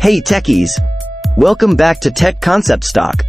Hey techies! Welcome back to Tech Concept Stock.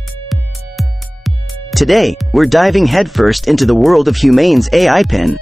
Today, we're diving headfirst into the world of Humane's AI Pin.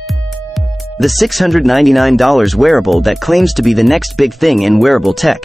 The $699 wearable that claims to be the next big thing in wearable tech.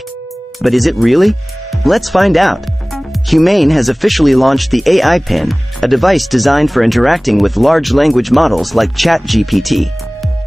But is it really? Let's find out. Humane has officially launched the AI Pin, a device designed for interacting with large language models like ChatGPT.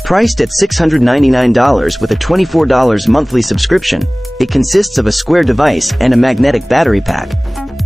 Priced at $699 with a $24 monthly subscription, it consists of a square device and a magnetic battery pack.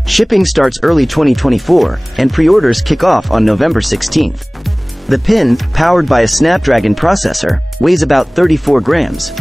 Shipping starts early 2024, and pre-orders kick off on November 16th. The pin, powered by a Snapdragon processor, weighs about 34 grams.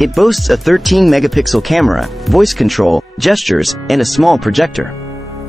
It boasts a 13-megapixel camera, voice control, gestures, and a small projector.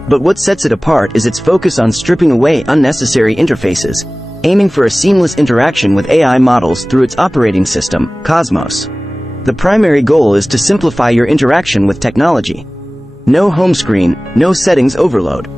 But what sets it apart is its focus on stripping away unnecessary interfaces, aiming for a seamless interaction with AI models through its operating system, Cosmos. The primary goal is to simplify your interaction with technology. No home screen, no settings overload.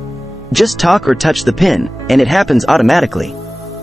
Just talk or touch the pin, and it happens automatically.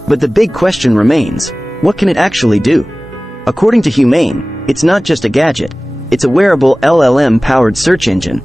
But the big question remains, what can it actually do? According to Humane, it's not just a gadget, it's a wearable LLM-powered search engine.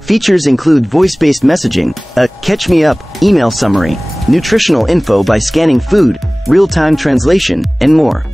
Features include voice-based messaging, a catch me up email summary, nutritional info by scanning food, real-time translation, and more.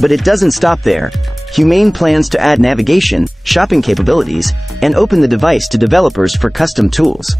But it doesn't stop there. Humane plans to add navigation, shopping capabilities, and open the device to developers for custom tools.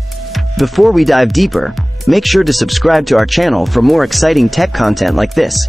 Before we dive deeper, make sure to subscribe to our channel for more exciting tech content like this.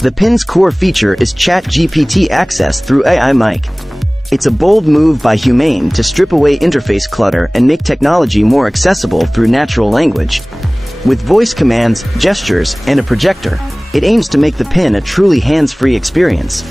The pin's core feature is ChatGPT access through AI Mic. It's a bold move by Humane to strip away interface clutter and make technology more accessible through natural language. With voice commands, gestures, and a projector, it aims to make the pin a truly hands-free experience.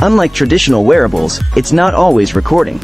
Unlike traditional wearables, it's not always recording.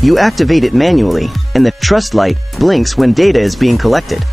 You activate it manually, and the trust light blinks when data is being collected.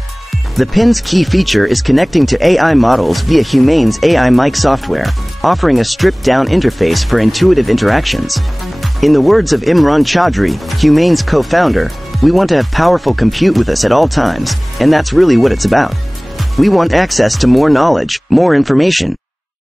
The pin's key feature is connecting to AI models via Humane's AI Mic software, offering a stripped-down interface for intuitive interactions. In the words of Imran Chaudhri, Humane's co-founder, we want to have powerful compute with us at all times, and that's really what it's about. We want access to more knowledge, more information.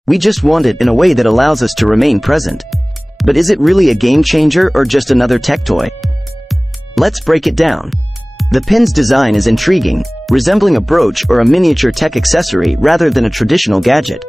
We just want it in a way that allows us to remain present. But is it really a game changer or just another tech toy? Let's break it down. The pin's design is intriguing, resembling a brooch or a miniature tech accessory rather than a traditional gadget.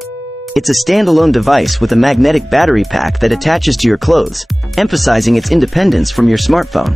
It's a standalone device with a magnetic battery pack that attaches to your clothes, emphasizing its independence from your smartphone.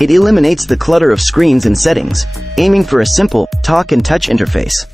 It eliminates the clutter of screens and settings, aiming for a simple, talk and touch interface.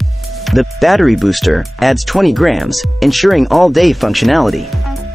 The battery booster adds 20 grams, ensuring all-day functionality.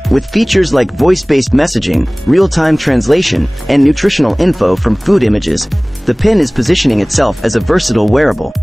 With features like voice-based messaging, real-time translation, and nutritional info from food images, the pin is positioning itself as a versatile wearable.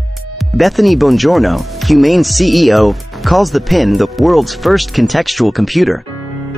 Bethany Bongiorno, Humane's CEO, calls the pin the world's first contextual computer.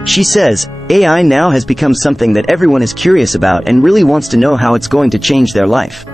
She says, AI now has become something that everyone is curious about and really wants to know how it's going to change their life.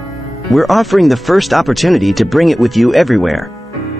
We're offering the first opportunity to bring it with you everywhere.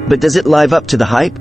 But does it live up to the hype?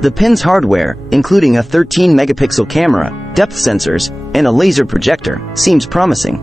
The pin's hardware, including a 13-megapixel camera, depth sensors, and a laser projector, seems promising.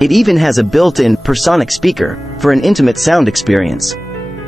It even has a built-in personic speaker for an intimate sound experience.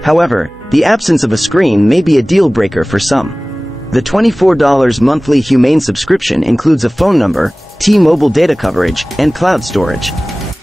However, the absence of a screen may be a deal breaker for some. The $24 monthly Humane subscription includes a phone number, T-Mobile data coverage, and cloud storage.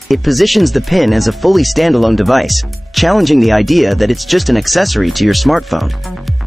It positions the PIN as a fully standalone device, challenging the idea that it's just an accessory to your smartphone.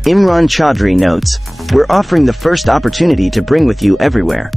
Imran Chaudhri notes, We're offering the first opportunity to bring with you everywhere.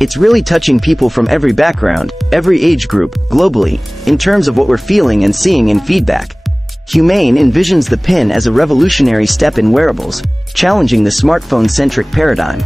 It's really touching people from every background, every age group, globally, in terms of what we're feeling and seeing in feedback. Humane envisions the pin as a revolutionary step in wearables, challenging the smartphone-centric paradigm.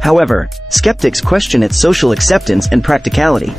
However, skeptics question its social acceptance and practicality.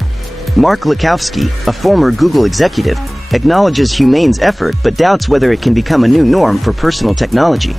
Mark Lakowski, a former Google executive, acknowledges Humane's effort but doubts whether it can become a new norm for personal technology.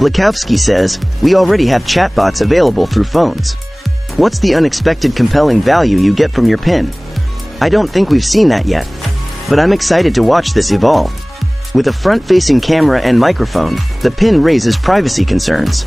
Lakowski says, we already have chatbots available through phones. What's the unexpected compelling value you get from your pin? I don't think we've seen that yet. But I'm excited to watch this evolve. With a front-facing camera and microphone, the pin raises privacy concerns.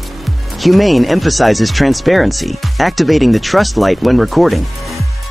Humane emphasizes transparency, activating the trust light when recording.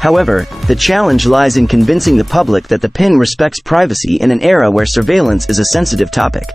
However, the challenge lies in convincing the public that the pin respects privacy in an era where surveillance is a sensitive topic.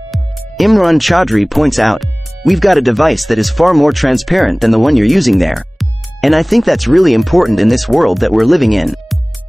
Imran Chaudhri points out, We've got a device that is far more transparent than the one you're using there. And I think that's really important in this world that we're living in.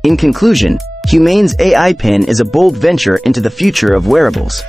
In conclusion, Humane's AI Pin is a bold venture into the future of wearables.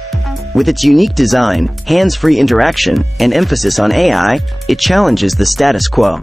With its unique design, hands-free interaction, and emphasis on AI, it challenges the status quo.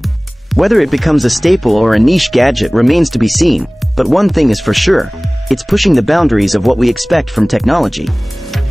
Whether it becomes a staple or a niche gadget remains to be seen, but one thing is for sure, it's pushing the boundaries of what we expect from technology.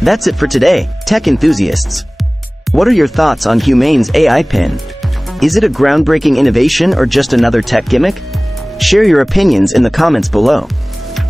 That's it for today, tech enthusiasts. What are your thoughts on Humane's AI Pin? Is it a groundbreaking innovation or just another tech gimmick? Share your opinions in the comments below.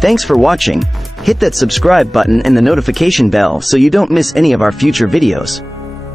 Thanks for watching. Hit that subscribe button and the notification bell so you don't miss any of our future videos.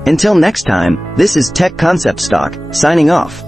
Until next time, this is Tech Concept Stock, signing off.